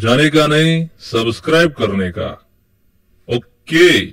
جانے کا نہیں، سبسکرائب کرنے کا۔ اوکے۔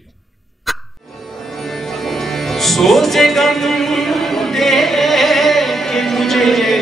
سوچے گا کہ مجھے۔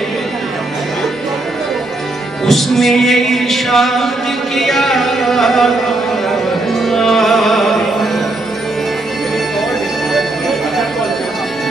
اس نے یہ ارشاد کیا۔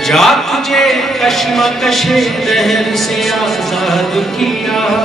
جا تجھے کشمکش دہن سے آزاد کیا۔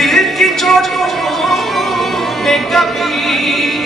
دل کی چوٹوں کبھی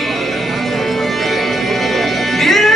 دل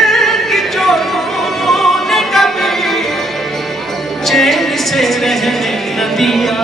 کی چوٹوں نے کبھی چین سے رہنے نہ دیا۔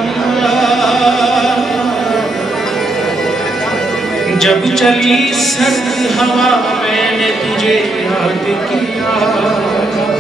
جب چلی سرد ہوا میں نے تجھے یاد کیا۔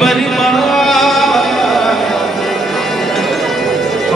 برباد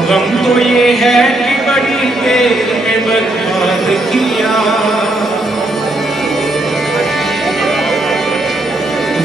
غم تو یہ ہے کہ بڑی دیر میں برباد کیا۔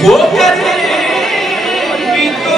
وہ کرے بھی تو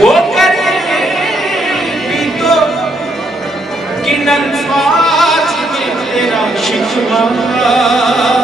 وہ کرے بھی تو کہ ننفاظ میں تیرا شکمہ۔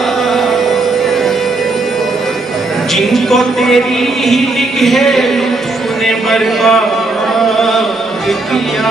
کو تیری ہی نگہ لطف نے برباد کیا۔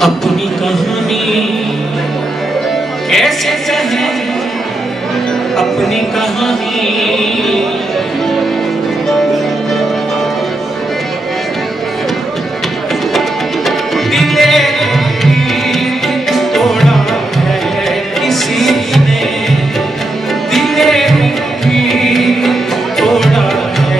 اپنی کہانی کیسے سہیں اپنی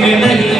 Maybe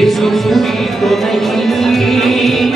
یہ ضروری تو نہیں۔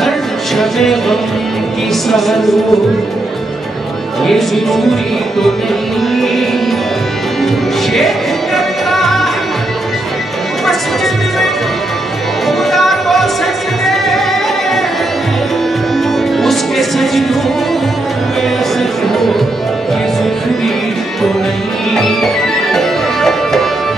ہر شب غم کی سہر یہ ضروری تو نہیں۔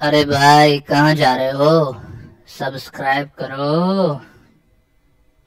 ارے بھائی، کہاں جا رہے ہو؟ سبسکرائب کرو۔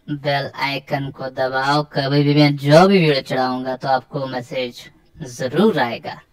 بیل آئیکن کو دباؤ۔ کبھی بھی میں جو بھی ویڈیو چڑھاؤں گا تو آپ کو میسیج ضرور آئے گا۔